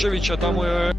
Kneževića, tamo je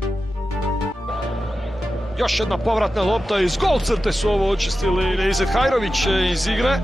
još jedna povratna lopta iz gol crte su ovo očistili Reizet Hajrović iz igre.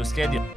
Uslijedio.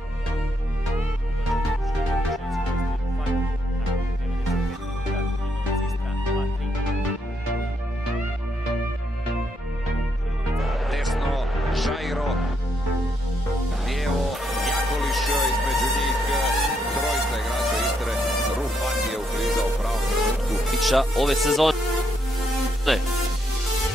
Pića ove sezone.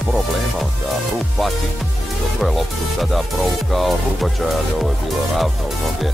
Problema, onda Rufati i dobro je loptu sada provukao Rubača, ali ovo je bilo ravno u noge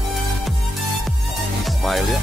Ismailija.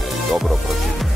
Je i dobro pročinio.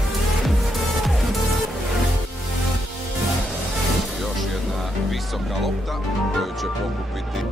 Još jedna visoka lopta koju će pokupiti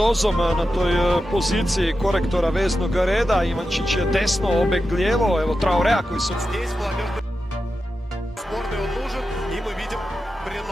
Dozom na toj e, poziciji korektora veznog reda, Ivančić je desno, Obek lijevo, evo Traorea koji su...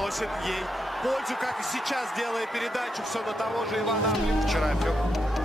приносит ей пользу, как и сейчас, делая передачу все на того же Ивана Аблин. Вчера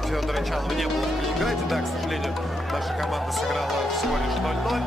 Федора Чалова не было в Калининграде, да, к сожалению, наша команда сыграла всего лишь 0-0.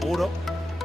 seguro.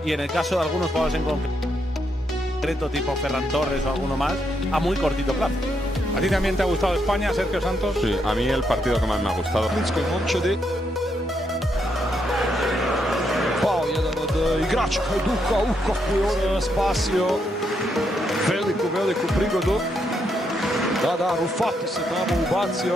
Y en el caso de algunos jugadores en concreto, tipo Ferran Torres o alguno más, a muy cortito plazo. ¿A ti también te ha gustado España, Sergio Santos? Sí, a mí el partido que más me ha gustado. Pao jedan od igrača Hajduka, u kako je on spasio veliku, veliku prigodu. Da, da, Rufati se tamo ubacio.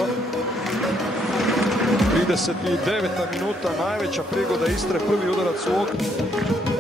39. minuta, najveća prigoda Istre, prvi udarac u oknu.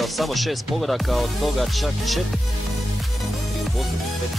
Postigao samo šest pogodaka, od toga čak četiri u posljednjih 15.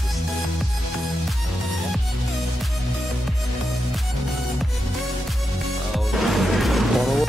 A ovo-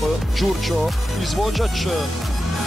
Ponovo Čurčo, izvođač e,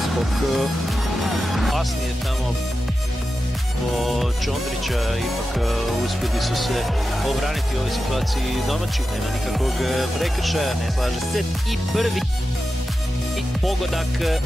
zbog e, kasnije tamo po Čondrića ipak e, uspjeli su se obraniti u ovoj situaciji domaći, nema nikakvog prekršaja, ne slaže se. Set i prvi pogodak e,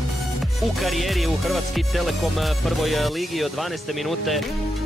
u karijeri u Hrvatski Telekom e, prvoj e, ligi od 12. minute.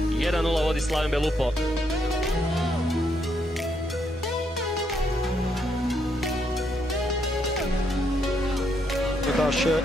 1-0 vodi Slaven Belupo. daše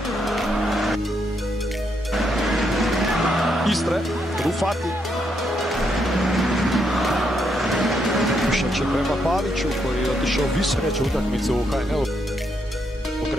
Istre, Rufati. Pušat će prema Paviću koji je otišao visoko. Treću utakmicu u HNL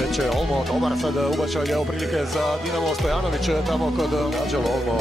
kreće Olmo, dobar sad e, ubačaj je u prilike za Dinamo Stojanović e, tamo kod e, Anđelo Olmo.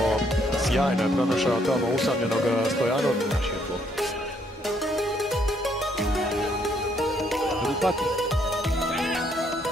Sjajno je pronašao tamo usamljenog Stojanovića. Rupati.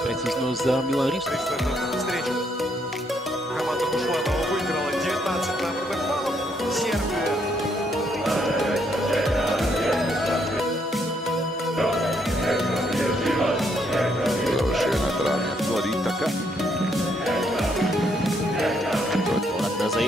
Precizno za Milan Ristić. Sreću. Kamata pošla do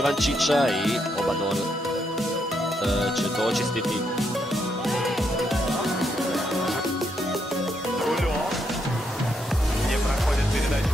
Ivančića i Obador e, će to očistiti.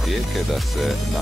Rijeke da se na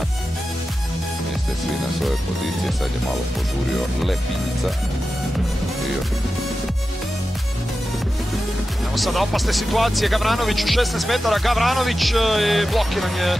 mjeste svi na svoje pozicije, sad je malo požurio Lepinjica. Evo sada opasne situacije, Gavranović u 16 metara, Gavranović e, i blokiran je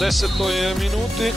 60. minuti.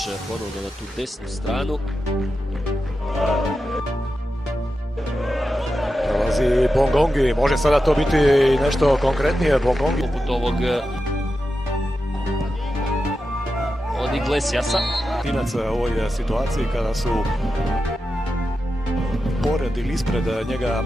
Bosančić ponovno na tu desnu stranu. Prelazi Bongongi, može sada to biti nešto konkretnije, Bongongi. Poput ovog od Iglesiasa. Pinac u ovoj situaciji kada su pored ili ispred njega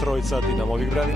trojica Dinamovih brani.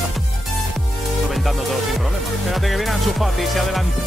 Macedonia, pero está solventando todo sin problema. Espérate que viene Ansu Fati y se adelanta.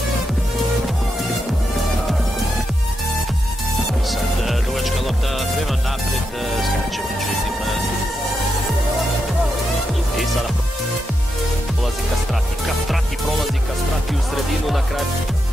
Sad e, dugačka lopta prema napred, e, skače međutim e, I sada prolazi Kastrati. Kastrati prolazi Kastrati u sredinu na kraju.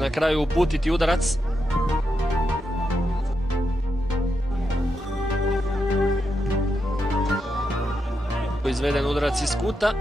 Na kraju uputiti udarac. Izveden udarac iz kuta.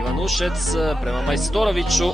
Ivanušec prema Majstoroviću.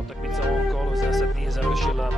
Utakmica u ovom kolu za sad nije završila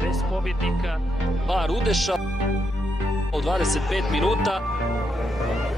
bez pobjednika. Dva Rudeša u 25 minuta.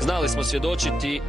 Znali smo svjedočiti,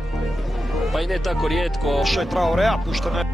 pa i ne tako rijetko, Še Traorea, puštena je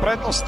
prednost.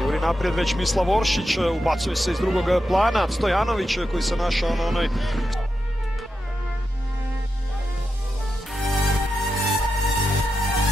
Juri naprijed već Mislav Oršić, ubacuje se iz drugog plana. Stojanović koji se našao na onoj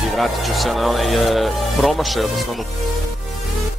I vratit ću se na onaj e, promašaj, odnosno onu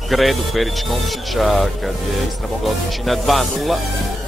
gredu Perić Komšića kad je Istra mogla otići na 2-0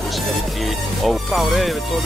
usmjeriti ovu Traore je to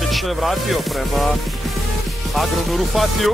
već vratio prema Agronu Rufatiju.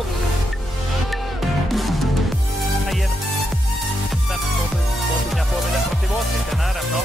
Posljednja pobjeda protiv Osijeka, naravno.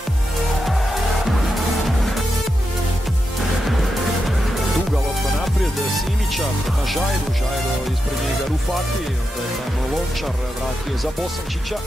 Duga lopta naprijed Simića prema Žajru, Žajro ispred njega Rufati, onda je tamo Lončar vratio za Bosančića.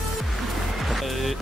E,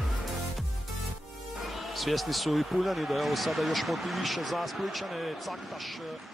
Svjesni su i Puljani da je ovo sada još motiv više za Spličane. Caktaš e,